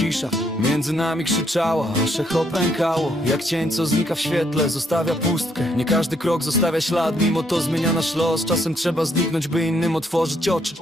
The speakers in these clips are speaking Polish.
cisza. Między nami krzyczała, aż echo pękało Jak cień, co znika w świetle, zostawia pustkę. Nie każdy krok zostawia ślad, mimo to zmienia nasz los. Czasem trzeba zniknąć, by innym otworzyć oczy.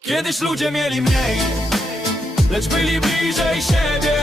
Kiedyś ludzie mieli mniej Lecz byli bliżej siebie.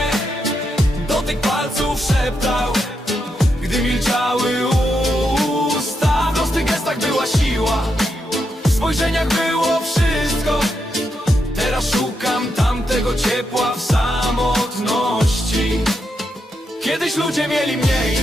Dotyk palców szeptał Gdy milczały usta. W prostych gestach była siła. W spojrzeniach było wszystko ciepła w samotności. Kiedyś ludzie mieli mniej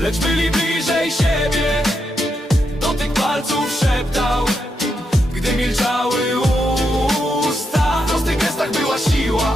Lecz byli bliżej siebie. Dotyk palców szeptał Gdy milczały usta. W prostych gestach była siła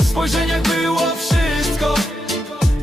W spojrzeniach było wszystko.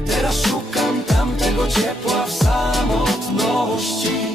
Teraz szukam tamtego ciepła w samotności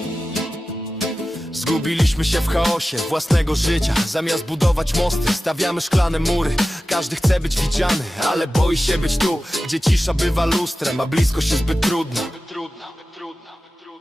Zgubiliśmy się w chaosie własnego życia. Zamiast budować mosty, stawiamy szklane mury. Każdy chce być widziany, ale boi się być tu Gdzie cisza bywa lustrem, a bliskość jest zbyt trudna.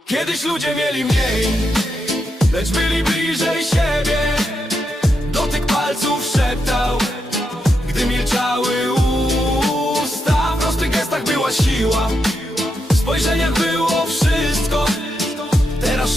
Kiedyś ludzie mieli mniej Lecz byli bliżej siebie. Dotyk palców szeptał Gdy milczały usta. W prostych gestach była siła W spojrzeniach było wszystko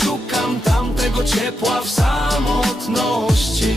szukam tamtego ciepła w samotności.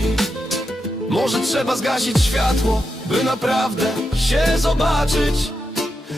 Może trzeba zgasić światło, by naprawdę się zobaczyć.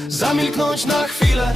Zamilknąć na chwilę,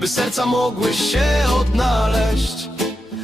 by serca mogły się odnaleźć.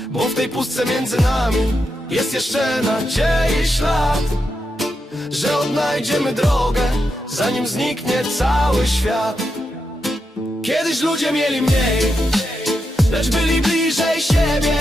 Bo w tej pustce między nami jest jeszcze nadziei ślad Że odnajdziemy drogę, zanim zniknie cały świat. Kiedyś ludzie mieli mniej lecz byli bliżej siebie.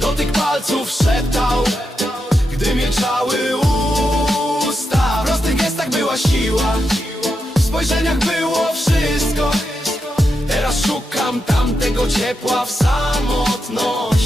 Dotyk palców szeptał, gdy milczały usta. W prostych gestach była siła, w spojrzeniach było wszystko. Teraz szukam tamtego ciepła w samotności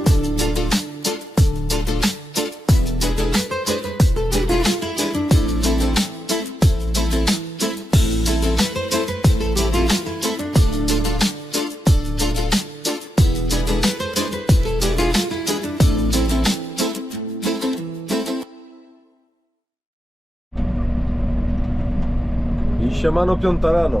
siemano piąta rano.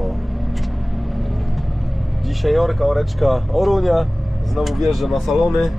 Dzisiaj orka, oreczka, orunia. Znowu wjeżdżę na salony.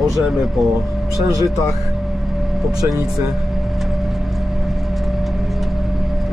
Orzemy po przężytach Po pszenicy.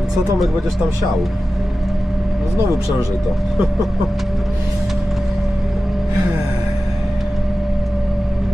Co Tomek będziesz tam siał? No znowu przężyto.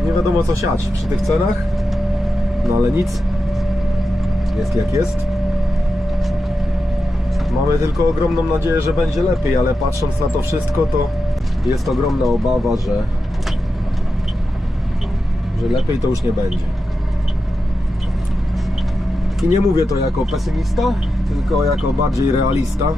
Nie wiadomo co siać przy tych cenach. No ale nic. Jest jak jest Mamy tylko ogromną nadzieję, że będzie lepiej, ale patrząc na to wszystko, to jest ogromna obawa, że, że lepiej to już nie będzie. I nie mówię to jako pesymista, tylko jako bardziej realista.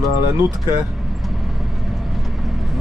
No ale nutkę,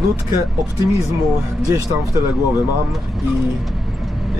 nutkę optymizmu gdzieś tam w tyle głowy mam i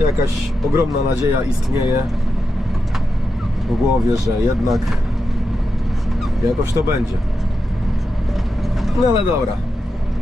jakaś ogromna nadzieja istnieje w głowie, że jednak Jakoś to będzie. No ale dobra.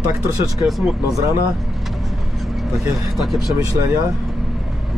Tak troszeczkę smutno z rana. Takie, takie przemyślenia.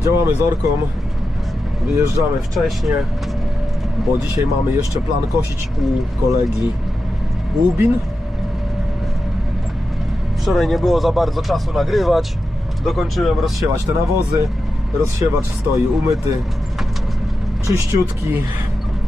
Działamy z orką. Wyjeżdżamy wcześnie, bo dzisiaj mamy jeszcze plan kosić u kolegi Łubin. Wczoraj nie było za bardzo czasu nagrywać. Dokończyłem rozsiewać te nawozy. Rozsiewacz stoi umyty, czyściutki,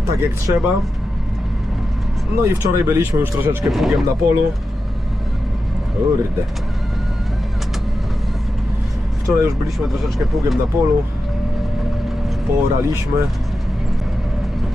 tak jak trzeba. No i wczoraj byliśmy już troszeczkę pługiem na polu. Kurde. Wczoraj już byliśmy troszeczkę pługiem na polu. Pooraliśmy.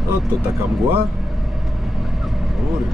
No to taka mgła. Kurde.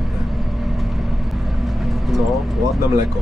No, ładne mleko.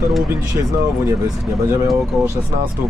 Ten łubin dzisiaj znowu nie wyschnie. Będzie miał około 16-17%,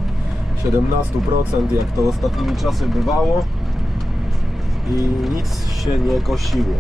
jak to ostatnimi czasy bywało. I nic się nie kosiło.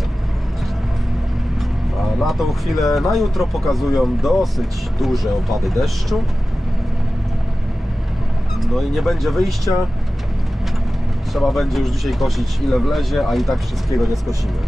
A na tą chwilę, na jutro pokazują dosyć duże opady deszczu. No i nie będzie wyjścia. Trzeba będzie już dzisiaj kosić ile wlezie, a i tak wszystkiego nie skosimy.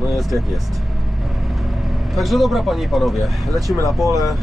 No jest jak jest. Także dobra panie i panowie, lecimy na pole.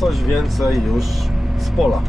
Coś więcej już pola.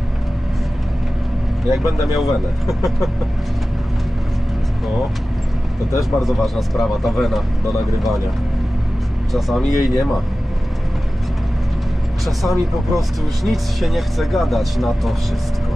Jak będę miał wenę. To też bardzo ważna sprawa, ta wena do nagrywania. Czasami jej nie ma. Czasami po prostu już nic się nie chce gadać na to wszystko.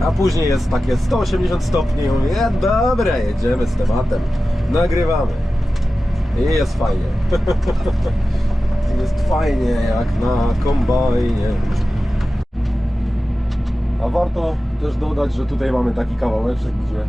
A później jest takie 180 stopni i mówię, "E, dobra, jedziemy z tematem, nagrywamy. I jest fajnie. jest fajnie jak na kombajnie. A warto też dodać, że tutaj mamy taki kawałeczek, gdzie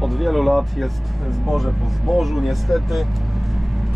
od wielu lat jest zboże po zbożu, niestety.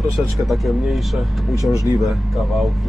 Troszeczkę takie mniejsze, uciążliwe kawałki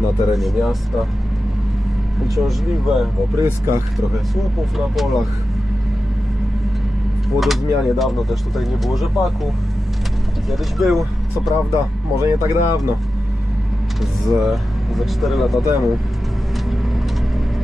na terenie miasta. Uciążliwe w opryskach, trochę słupów na polach. W płodozmianie dawno też tutaj nie było rzepaku. Kiedyś był, co prawda, może nie tak dawno. Z, ze 4 lata temu.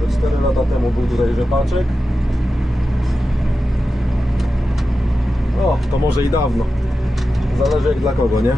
Ze 4 lata temu był tutaj rzepaczek. O, to może i dawno. Zależy jak dla kogo, nie?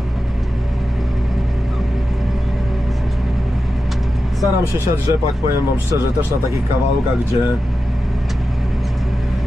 Staram się siać rzepak, powiem wam szczerze, też na takich kawałkach, gdzie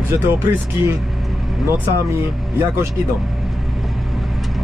gdzie te opryski nocami jakoś idą.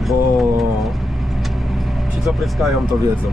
Bo ci co pryskają to wiedzą.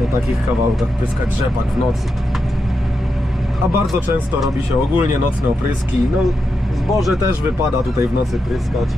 Na takich kawałkach pryskać rzepak w nocy. A bardzo często robi się ogólnie nocne opryski. No, zboże też wypada tutaj w nocy pryskać.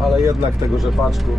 Ale jednak tego rzepaczku,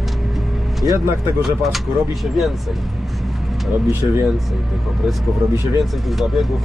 jednak tego rzepaczku robi się więcej. Robi się więcej tych oprysków, robi się więcej tych zabiegów.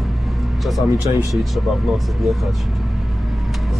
Czasami częściej trzeba w nocy wjechać.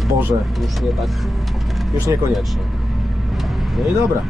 Zboże już nie tak, już niekoniecznie. No i dobra.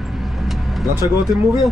Dlaczego o tym mówię?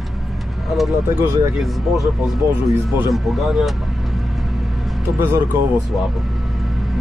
Ano dlatego, że jak jest zboże po zbożu i zbożem pogania, to bezorkowo słabo.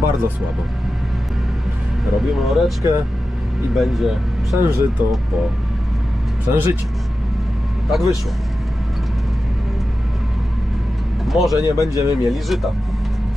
Bardzo słabo. Robimy oreczkę i będzie przężyto po przężyciu. Tak wyszło. Może nie będziemy mieli żyta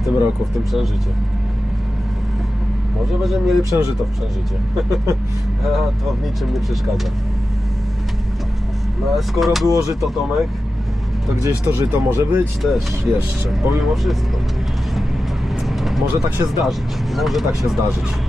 w tym roku, w tym przężycie. Może będziemy mieli przężyto w przężycie. To w niczym nie przeszkadza. No ale skoro było żyto Tomek, to gdzieś to żyto może być też jeszcze, pomimo wszystko. Może tak się zdarzyć, może tak się zdarzyć.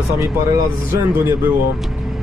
Czasami parę lat z rzędu nie było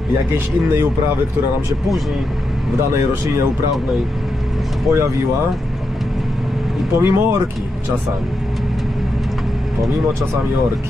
jakiejś innej uprawy, która nam się później w danej roślinie uprawnej pojawiła. I pomimo orki czasami. Pomimo czasami orki.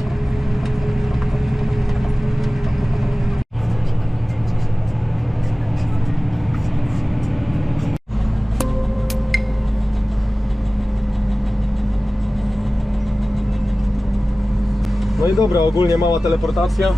No i dobra, ogólnie mała teleportacja.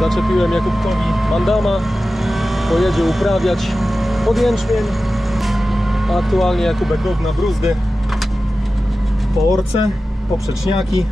Zaczepiłem Jakubkowi mandama. Pojedzie uprawiać podjęczmień. A aktualnie Jakubek równa bruzdy po orce, po przeczniaki.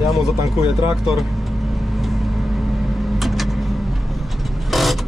Ja mu zatankuję traktor.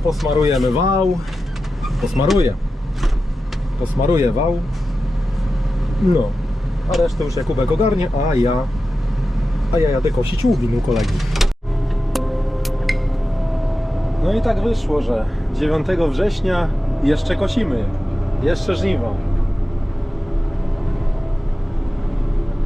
Posmarujemy wał. Posmaruję. Posmaruję wał. No. A resztę już Jakubek ogarnie, a ja a ja jadę kosić łubin u kolegi. No i tak wyszło, że 9 września jeszcze kosimy, jeszcze żniwa.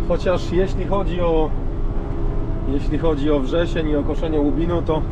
Chociaż jeśli chodzi o jeśli chodzi o wrzesień i o koszenie łubinu, to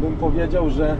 bym powiedział, że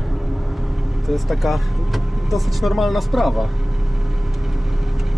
to jest taka dosyć normalna sprawa.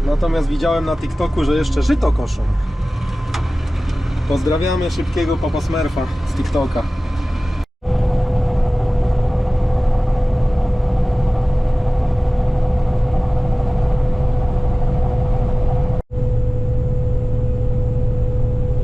Natomiast widziałem na TikToku, że jeszcze żyto koszą. Pozdrawiamy szybkiego Papa Smurfa z TikToka.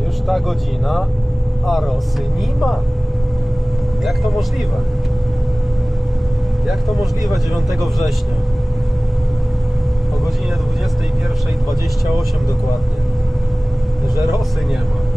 Już ta godzina, a rosy nie ma. Jak to możliwe? Jak to możliwe 9 września? O godzinie 21.28 dokładnie. Że rosy nie ma.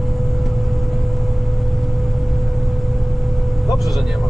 Dobrze, że nie ma.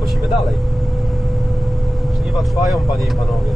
Kosimy dalej. Żniwa trwają, panie i panowie.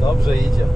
Dobrze idzie.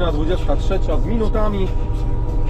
Godzina 23 z minutami.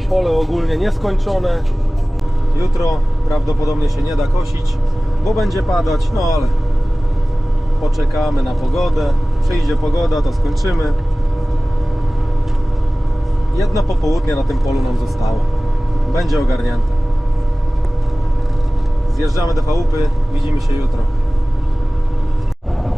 Pole ogólnie nieskończone. Jutro prawdopodobnie się nie da kosić, bo będzie padać, no ale poczekamy na pogodę. Przyjdzie pogoda, to skończymy. Jedno popołudnie na tym polu nam zostało. Będzie ogarnięte. Zjeżdżamy do chałupy, widzimy się jutro.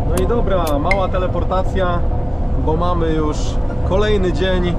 No i dobra, mała teleportacja, bo mamy już kolejny dzień.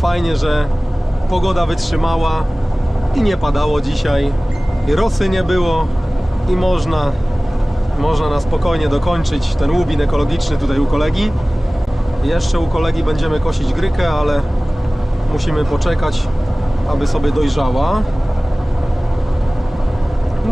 Fajnie, że pogoda wytrzymała i nie padało dzisiaj. I rosy nie było i można, można na spokojnie dokończyć ten łubin ekologiczny tutaj u kolegi. Jeszcze u kolegi będziemy kosić grykę, ale musimy poczekać, aby sobie dojrzała.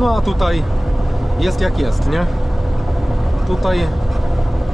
No a tutaj jest jak jest, nie? Tutaj,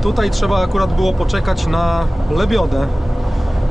tutaj trzeba akurat było poczekać na lebiodę,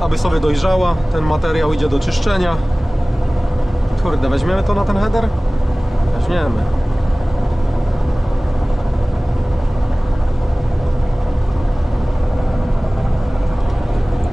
aby sobie dojrzała. Ten materiał idzie do czyszczenia. Kurde, weźmiemy to na ten header? Weźmiemy.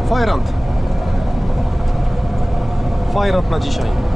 Fajrant. Fajrant na dzisiaj.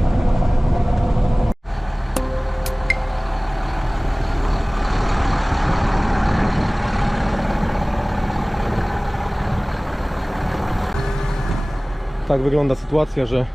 Tak wygląda sytuacja, że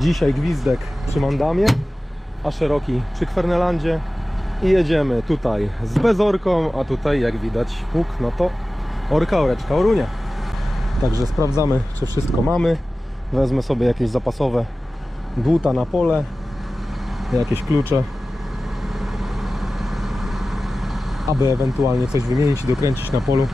dzisiaj gwizdek przy Mandamie, a szeroki przy Kwernelandzie i jedziemy tutaj z bezorką, a tutaj jak widać łuk, no to orka, oreczka, orunia. Także sprawdzamy, czy wszystko mamy. Wezmę sobie jakieś zapasowe dłuta na pole, jakieś klucze, aby ewentualnie coś wymienić i dokręcić na polu,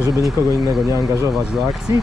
żeby nikogo innego nie angażować do akcji.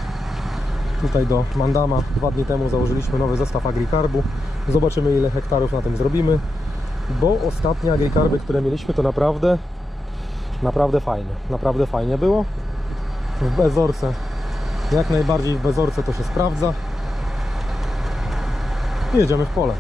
Tutaj do Mandama dwa dni temu założyliśmy nowy zestaw agrikarbu. Zobaczymy ile hektarów na tym zrobimy, bo ostatnie agrikarby, które mieliśmy to naprawdę naprawdę fajnie, naprawdę fajnie było. W bezorce jak najbardziej w bezorce to się sprawdza. I Jedziemy w pole.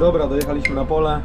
Dobra, dojechaliśmy na pole.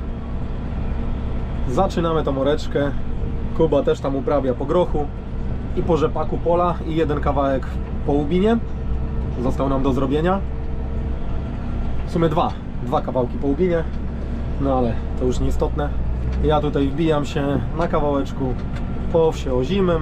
Zaczynamy tą oreczkę. Kuba też tam uprawia po grochu i po rzepaku pola i jeden kawałek po łubinie. Został nam do zrobienia. W sumie dwa. Dwa kawałki po łubinie. No ale to już nieistotne. Ja tutaj wbijam się na kawałeczku po wsie ozimym,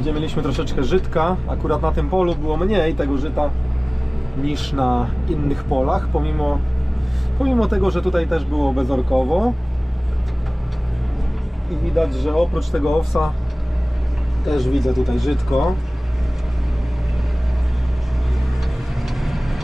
gdzie mieliśmy troszeczkę żytka. Akurat na tym polu było mniej tego żyta niż na innych polach, pomimo Pomimo tego, że tutaj też było bezorkowo i widać, że oprócz tego owsa też widzę tutaj żytko.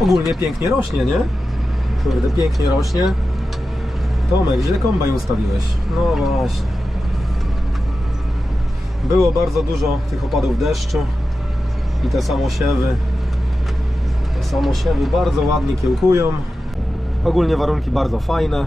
Ogólnie pięknie rośnie, nie? Kurde, pięknie rośnie. Tomek, źle kombajn ustawiłeś. No właśnie. Było bardzo dużo tych opadów deszczu i te samosiewy. Te samosiewy bardzo ładnie kiełkują. Ogólnie warunki bardzo fajne.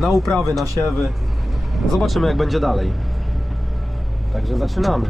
Na uprawy, na siewy. Zobaczymy jak będzie dalej. Także zaczynamy.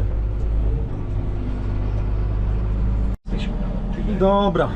Dobra.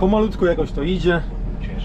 Pomalutku jakoś to idzie.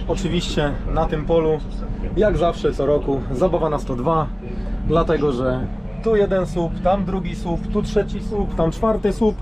Oczywiście na tym polu, jak zawsze co roku, zabawa na 102. Dlatego, że tu jeden słup, tam drugi słup, tu trzeci słup, tam czwarty słup,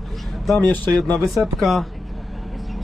tam jeszcze jedna wysepka,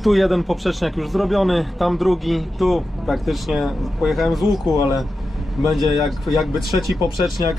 tu jeden poprzeczniak już zrobiony, tam drugi, tu praktycznie pojechałem z łuku, ale będzie jak, jakby trzeci poprzeczniak,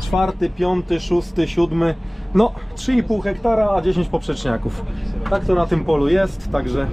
czwarty, piąty, szósty, siódmy, no 3,5 hektara, a 10 poprzeczniaków. Tak to na tym polu jest, także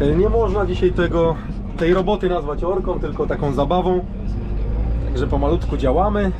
e, nie można dzisiaj tego, tej roboty nazwać orką, tylko taką zabawą. Także pomalutku działamy,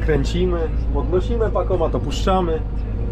kręcimy, podnosimy pakomat, opuszczamy,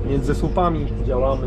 między słupami działamy.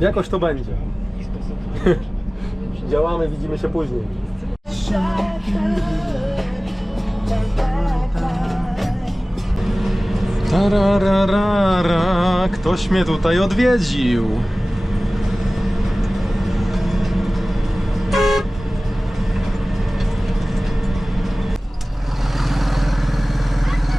Jakoś to będzie. Działamy, widzimy się później. Tarararara, ktoś mnie tutaj odwiedził.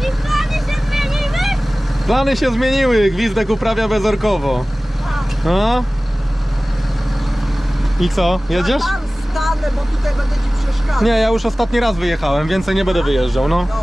I plany się zmieniły? Plany się zmieniły, Gwizdek uprawia bezorkowo. No. I co, jedziesz? Tam stanę, bo tutaj będę ci przeszkadzał. Nie, ja już ostatni raz wyjechałem, więcej nie będę wyjeżdżał, no. Dobra.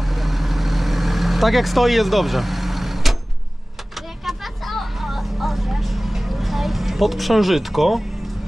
Tak jak stoi jest dobrze. Jaka praca o, o, orzesz tutaj? Pod Przężytko,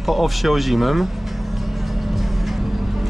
po Owsie Ozimym.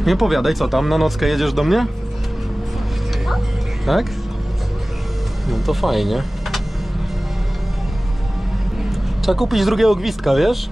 Nie powiadaj, co tam, na nockę jedziesz do mnie? Tak? No to fajnie. Trzeba kupić drugiego gwizdka, wiesz?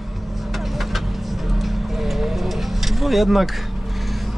Bo jednak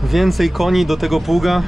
więcej koni do tego pługa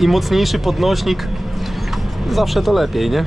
i mocniejszy podnośnik zawsze to lepiej, nie?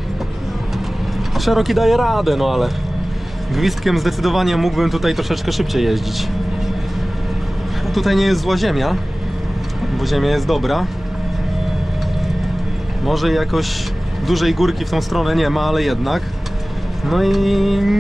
Szeroki daje radę, no ale gwizdkiem zdecydowanie mógłbym tutaj troszeczkę szybciej jeździć. Tutaj nie jest zła ziemia, bo ziemia jest dobra. Może jakoś dużej górki w tą stronę nie ma, ale jednak. No i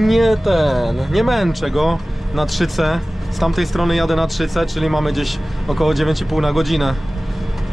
nie ten, nie męczę go na 3C. Z tamtej strony jadę na 3C, czyli mamy gdzieś około 9,5 na godzinę.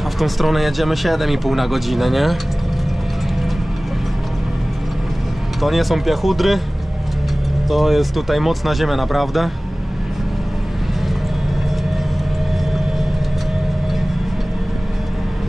A w tą stronę jedziemy 7,5 na godzinę, nie? To nie są piachudry. To jest tutaj mocna ziemia naprawdę.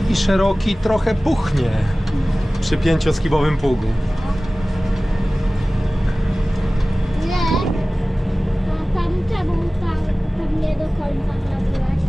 I szeroki trochę puchnie przy pięcioskibowym pługu. Nie. A tam czemu tam, tam nie do końca zrobiłeś?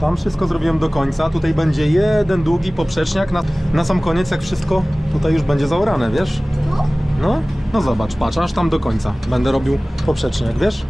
Tam wszystko zrobiłem do końca. Tutaj będzie jeden długi poprzeczniak. Na, na sam koniec, jak wszystko tutaj już będzie zaorane, wiesz? Tu? No, no zobacz, patrz, aż tam do końca będę robił poprzeczniak, wiesz?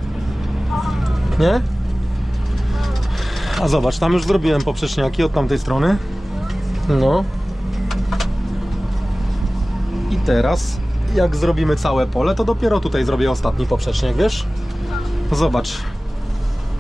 Nie? A zobacz, tam już zrobiłem poprzeczniaki od tamtej strony. No. I teraz, jak zrobimy całe pole, to dopiero tutaj zrobię ostatni poprzeczniak, wiesz? Zobacz.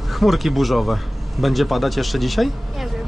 Chmurki burzowe. Będzie padać jeszcze dzisiaj? Nie wiem.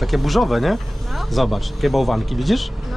Takie burzowe, nie? No, Zobacz, jakie bałwanki, widzisz? no.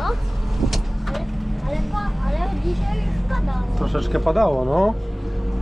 Ale, ale, pa- ale dzisiaj już padało. Troszeczkę padało, no.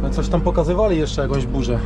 Ale coś tam pokazywali jeszcze jakąś burzę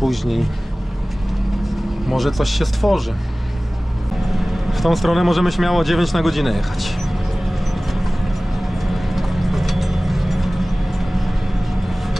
później. Może coś się stworzy. W tą stronę możemy śmiało 9 na godzinę jechać.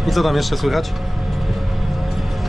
I co tam jeszcze słychać?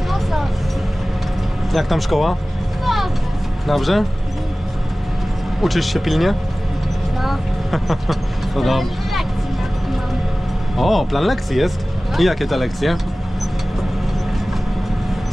No co? Jak tam szkoła? Dobrze. Dobrze? Uczysz się pilnie? No. To dobrze. lekcji na mam. O, plan lekcji jest. I jakie te lekcje?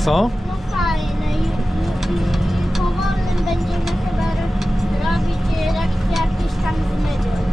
Co? No fajne i, i, i powolnym będziemy chyba ro- robić lekcje jakieś tam z medium.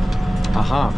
Aha.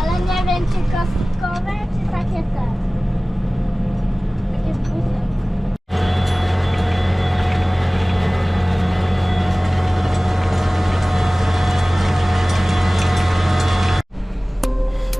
Ale nie wiem czy kostkowe, czy takie te. Takie buty.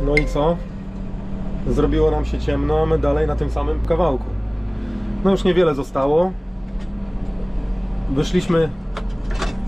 No i co? Zrobiło nam się ciemno, a my dalej na tym samym kawałku. No już niewiele zostało. Wyszliśmy.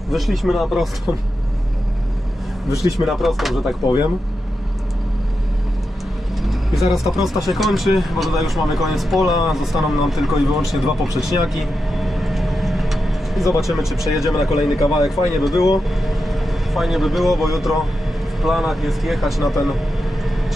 Wyszliśmy na prostą. Wyszliśmy na prostą, że tak powiem. I zaraz ta prosta się kończy, bo tutaj już mamy koniec pola. Zostaną nam tylko i wyłącznie dwa poprzeczniaki. I zobaczymy, czy przejedziemy na kolejny kawałek. Fajnie by było. Fajnie by było, bo jutro w planach jest jechać na ten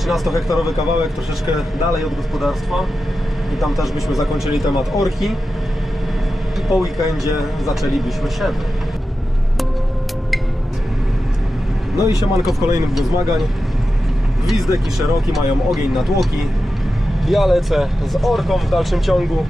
13-hektarowy kawałek troszeczkę dalej od gospodarstwa i tam też byśmy zakończyli temat orki i po weekendzie zaczęlibyśmy siewy. No i siemanko w kolejnym dniu zmagań. Gwizdek i szeroki mają ogień na tłoki. Ja lecę z orką w dalszym ciągu,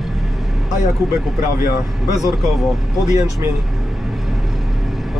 a Jakubek uprawia bezorkowo pod jęczmień.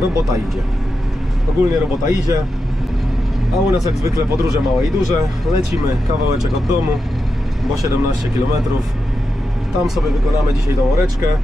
Robota idzie. Ogólnie robota idzie. A u nas jak zwykle podróże małe i duże. Lecimy kawałeczek od domu, bo 17 km. Tam sobie wykonamy dzisiaj tą oreczkę.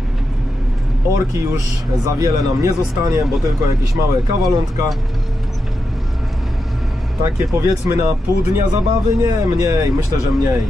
Orki już za wiele nam nie zostanie, bo tylko jakieś małe kawalątka. Takie powiedzmy na pół dnia zabawy? Nie, mniej, myślę, że mniej.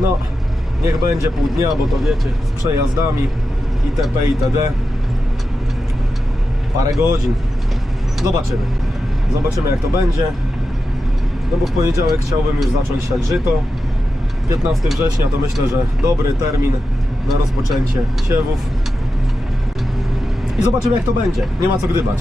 No, niech będzie pół dnia, bo to wiecie, z przejazdami itp. itd. Parę godzin. Zobaczymy. Zobaczymy jak to będzie. No bo w poniedziałek chciałbym już zacząć siać żyto. 15 września to myślę, że dobry termin na rozpoczęcie siewów. I zobaczymy jak to będzie. Nie ma co gdybać.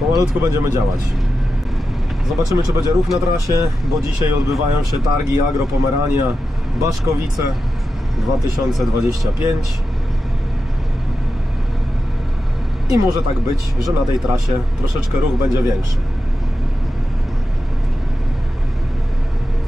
Pomalutku będziemy działać. Zobaczymy czy będzie ruch na trasie, bo dzisiaj odbywają się targi Agro Pomerania, Baszkowice. 2025 i może tak być, że na tej trasie troszeczkę ruch będzie większy.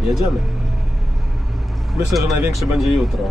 Jedziemy. Myślę, że największy będzie jutro.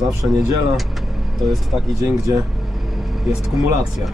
Zawsze niedziela to jest taki dzień, gdzie jest kumulacja.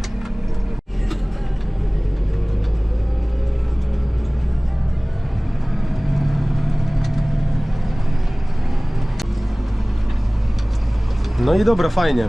No i dobra, fajnie.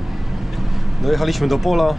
Dojechaliśmy do pola.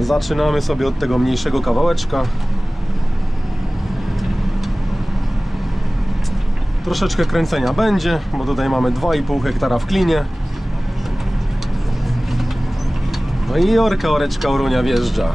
Zaczynamy sobie od tego mniejszego kawałeczka. Troszeczkę kręcenia będzie, bo tutaj mamy 2,5 hektara w klinie. No i orka, oreczka, orunia wjeżdża.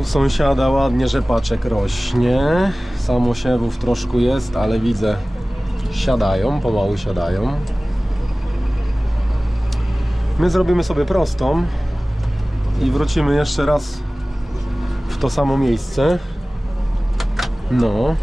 U sąsiada ładnie rzepaczek rośnie. Samosiewów troszkę jest, ale widzę siadają, pomału siadają. My zrobimy sobie prostą i wrócimy jeszcze raz w to samo miejsce. No.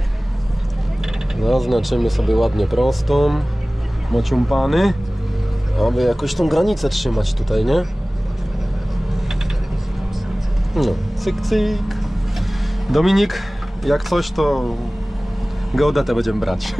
Zaznaczymy sobie ładnie prostą. Mociumpany. Aby jakoś tą granicę trzymać tutaj, nie? No, cyk, cyk. Dominik, jak coś to geodetę będziemy brać.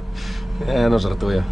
Nie no, żartuję.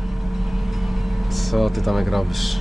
Co ty tam jak robisz?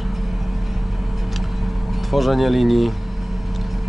Tworzenie linii.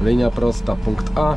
Linia prosta, punkt A.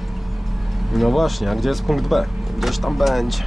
No właśnie, a gdzie jest punkt B? Gdzieś tam będzie.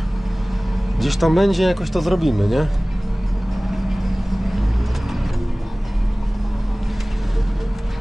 Gdzieś tam będzie, jakoś to zrobimy, nie?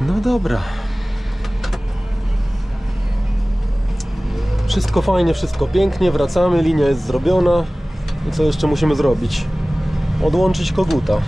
No dobra. Wszystko fajnie, wszystko pięknie, wracamy, linia jest zrobiona. I co jeszcze musimy zrobić? Odłączyć koguta.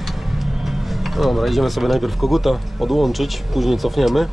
No Dobra, idziemy sobie najpierw koguta odłączyć, później cofniemy.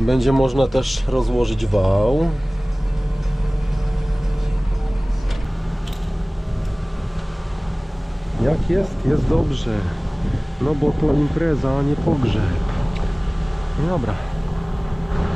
Będzie można też rozłożyć wał. Jak jest? Jest dobrze. No bo to impreza, a nie pogrzeb. No Dobra.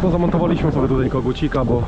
No zamontowaliśmy sobie tutaj kogucika, bo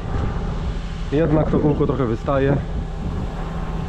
jednak to kółko trochę wystaje.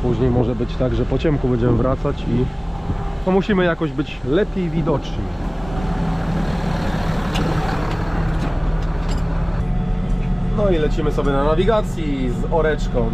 Później może być tak, że po ciemku będziemy wracać i no musimy jakoś być lepiej widoczni. No i lecimy sobie na nawigacji z oreczką.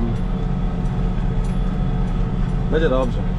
Będzie dobrze.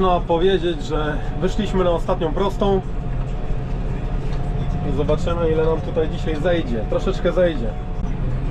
Można powiedzieć, że wyszliśmy na ostatnią prostą i zobaczymy ile nam tutaj dzisiaj zejdzie. Troszeczkę zejdzie.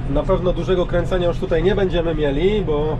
Na pewno dużego kręcenia już tutaj nie będziemy mieli, bo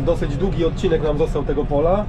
dosyć długi odcinek nam został tego pola.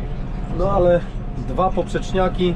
No ale dwa poprzeczniaki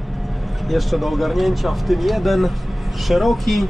jeszcze do ogarnięcia, w tym jeden szeroki,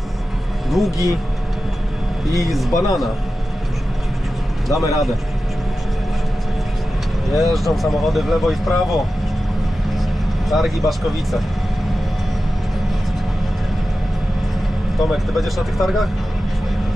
długi i z banana. Damy radę. Jeżdżą samochody w lewo i w prawo. Targi Baszkowice. Tomek, ty będziesz na tych targach?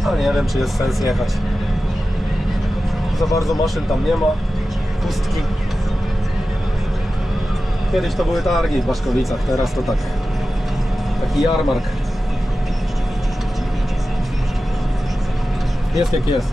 A nie wiem, czy jest sens jechać. Za bardzo maszyn tam nie ma. Pustki. Kiedyś to były targi w Baszkowicach, teraz to tak. Taki jarmark. Jest jak jest.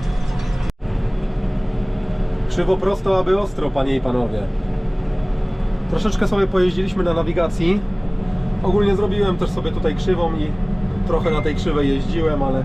Krzywo prosto, aby ostro, panie i panowie. Troszeczkę sobie pojeździliśmy na nawigacji. Ogólnie zrobiłem też sobie tutaj krzywą i trochę na tej krzywej jeździłem, ale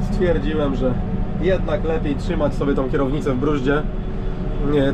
stwierdziłem, że jednak lepiej trzymać sobie tą kierownicę w bruździe.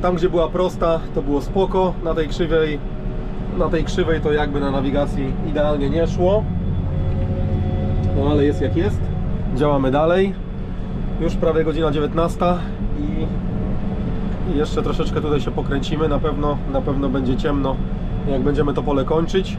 Tam gdzie była prosta, to było spoko. Na tej krzywej, na tej krzywej to jakby na nawigacji idealnie nie szło. No ale jest jak jest. Działamy dalej. Już prawie godzina 19 i jeszcze troszeczkę tutaj się pokręcimy. Na pewno, na pewno będzie ciemno, jak będziemy to pole kończyć.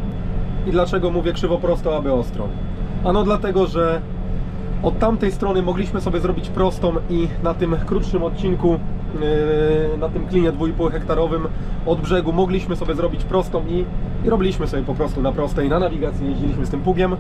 I dlaczego mówię krzywo prosto, aby ostro? Ano dlatego, że od tamtej strony mogliśmy sobie zrobić prostą i na tym krótszym odcinku, yy, na tym klinie 2,5 hektarowym od brzegu mogliśmy sobie zrobić prostą i, i robiliśmy sobie po prostu na prostej, na nawigacji jeździliśmy z tym pugiem.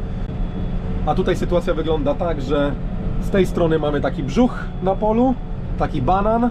A tutaj sytuacja wygląda tak, że Z tej strony mamy taki brzuch na polu, taki banan.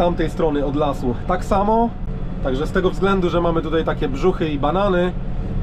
Tamtej strony od lasu tak samo. Także z tego względu, że mamy tutaj takie brzuchy i banany,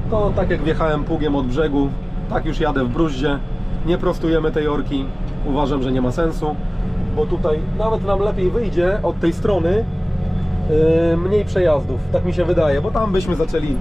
to tak jak wjechałem pługiem od brzegu, tak już jadę w bruździe. Nie prostujemy tej orki. Uważam, że nie ma sensu, bo tutaj nawet nam lepiej wyjdzie od tej strony yy, mniej przejazdów. Tak mi się wydaje, bo tam byśmy zaczęli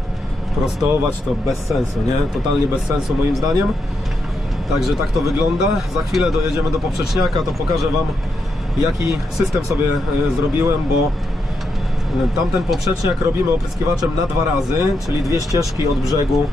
prostować, to bez sensu, nie? Totalnie bez sensu moim zdaniem. Także tak to wygląda. Za chwilę dojedziemy do poprzeczniaka, to pokażę Wam jaki system sobie e, zrobiłem, bo e, tamten poprzeczniak robimy opryskiwaczem na dwa razy, czyli dwie ścieżki od brzegu,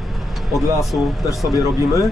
od lasu też sobie robimy.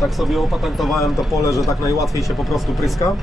Tak sobie opatentowałem to pole, że tak najłatwiej się po prostu pryska.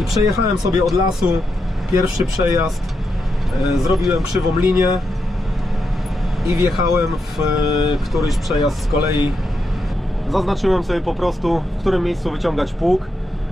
I przejechałem sobie od lasu pierwszy przejazd, e, zrobiłem krzywą linię i wjechałem w któryś przejazd z kolei Zaznaczyłem sobie po prostu, w którym miejscu wyciągać pług,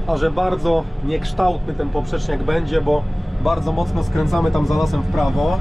a że bardzo niekształtny ten poprzeczniak będzie, bo bardzo mocno skręcamy tam za lasem w prawo.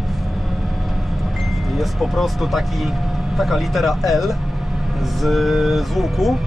Jest po prostu taki, taka litera L z, z łuku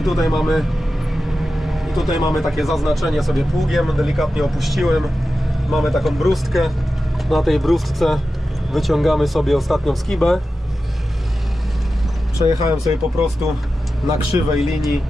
i tutaj mamy i tutaj mamy takie zaznaczenie sobie pługiem, delikatnie opuściłem. Mamy taką brustkę. Na tej brustce wyciągamy sobie ostatnią skibę przejechałem sobie po prostu na krzywej linii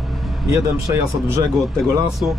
jeden przejazd od brzegu od tego lasu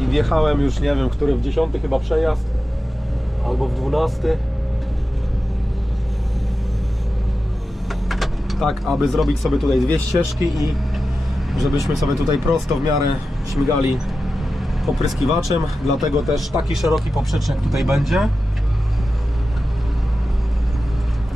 i wjechałem już nie wiem, który w dziesiąty chyba przejazd albo w dwunasty tak, aby zrobić sobie tutaj dwie ścieżki i żebyśmy sobie tutaj prosto w miarę śmigali opryskiwaczem, dlatego też taki szeroki poprzecznik tutaj będzie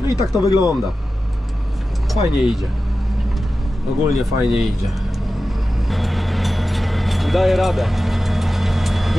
no i tak to wygląda. Fajnie idzie. Ogólnie fajnie idzie. Daje radę.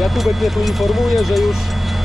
Jakubek mnie tu informuje, że już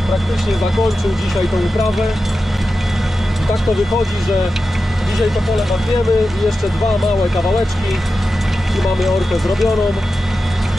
praktycznie zakończył dzisiaj tą uprawę. I tak to wychodzi, że dzisiaj to pole matniemy i jeszcze dwa małe kawałeczki i mamy orkę zrobioną.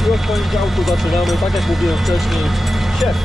I od poniedziałku zaczynamy, tak jak mówiłem wcześniej, siew.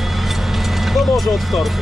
No może od wtorku.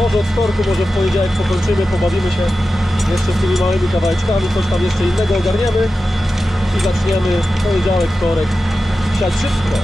Może od wtorku, może w poniedziałek pokończymy, pobawimy się jeszcze z tymi małymi kawałeczkami, coś tam jeszcze innego ogarniemy i zaczniemy poniedziałek, wtorek siać wszystko.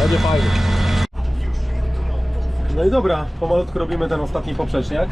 Będzie fajnie. No i dobra, pomalutku robimy ten ostatni poprzeczniak.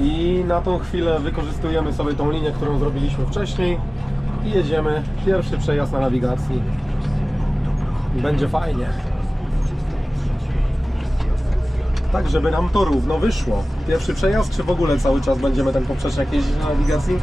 I na tą chwilę wykorzystujemy sobie tą linię, którą zrobiliśmy wcześniej i jedziemy pierwszy przejazd na nawigacji. Będzie fajnie tak, żeby nam to równo wyszło. Pierwszy przejazd, czy w ogóle cały czas będziemy ten poprzeczniak jeździć na nawigacji?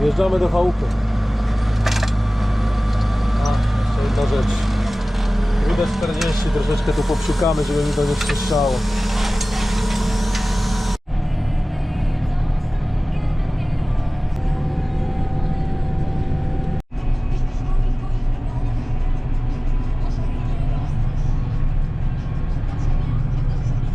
Zjeżdżamy do chałupy. A, jeszcze jedna rzecz. WD-40 troszeczkę tu popszukamy, żeby mi to nie przeszczało.